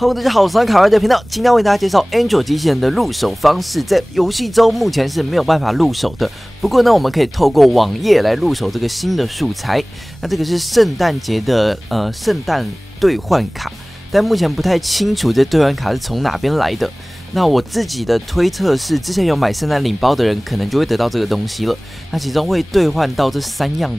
Hello，大家好，我是卡瑞的频道，今天为大家介绍 Android 机器人的入手方式。在游戏中目前是没有办法入手的，不过呢，我们可以透过网页来入手这个新的素材。那这个是圣诞节的呃圣诞兑换卡，但目前不太清楚这兑换卡是从哪边来的。那我自己的推测是，之前有买圣诞礼包的人，可能就会得到这个东西了。那其中会兑换到这三样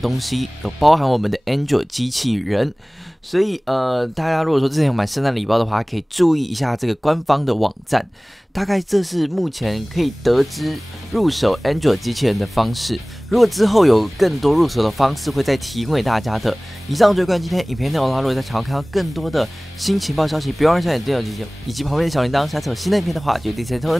东西，有包含我们的 Android 机器人。所以，呃，大家如果说之前有买圣诞礼包的话，可以注意一下这个官方的网站。大概这是目前可以得知入手 Android 机器人的方式。如果之后有更多入手的方式，会再提供给大家的。以上就是关于今天影片内容啦。如果在想要看到更多的新情报消息，别忘了下载订阅以及旁边的小铃铛。下次有新的影片的话，就第一时间通知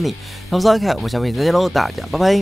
你。那我是阿凯，我们下片再见喽，大家拜拜。